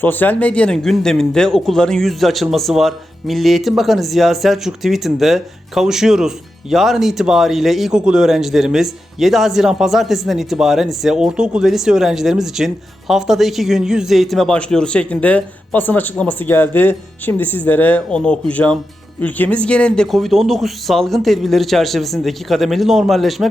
Sosyal medyanın gündeminde okulların yüz yüze açılması var. Milli Eğitim Bakanı Ziya Selçuk tweetinde kavuşuyoruz. Yarın itibariyle ilkokul öğrencilerimiz 7 Haziran pazartesinden itibaren ise ortaokul ve lise öğrencilerimiz için haftada 2 gün yüz yüze eğitime başlıyoruz şeklinde basın açıklaması geldi. Şimdi sizlere onu okuyacağım. Ülkemiz genelinde Covid-19 salgın tedbirleri çerçevesindeki kademeli normalleşme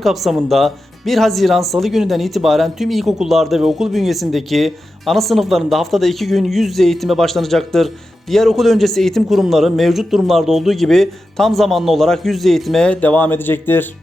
kapsamında 1 Haziran Salı gününden itibaren tüm ilkokullarda ve okul bünyesindeki ana sınıflarında haftada 2 gün yüz yüze eğitime başlanacaktır. Diğer okul öncesi eğitim kurumları mevcut durumlarda olduğu gibi tam zamanlı olarak yüz yüze eğitime devam edecektir.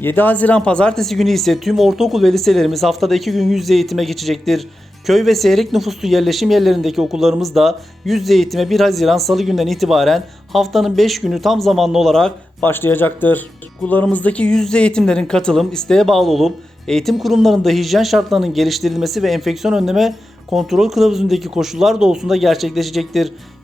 7 Haziran pazartesi günü ise tüm ortaokul ve liselerimiz haftada 2 gün yüz yüze eğitime geçecektir. Köy ve seyrek nüfuslu yerleşim yerlerindeki okullarımız da yüz eğitime 1 Haziran Salı günden itibaren haftanın 5 günü tam zamanlı olarak başlayacaktır. Okullarımızdaki yüz eğitimlerin katılım isteğe bağlı olup eğitim kurumlarında hijyen şartlarının geliştirilmesi ve enfeksiyon önleme kontrol kılavuzundaki koşullar doğrultusunda gerçekleşecektir.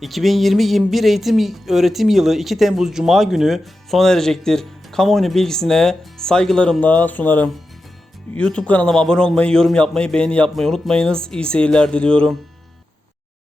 2020-21 eğitim öğretim yılı 2 Temmuz Cuma günü sona erecektir. Kamuoyu bilgisine saygılarımla sunarım. YouTube kanalıma abone olmayı, yorum yapmayı, beğeni yapmayı unutmayınız. İyi seyirler diliyorum.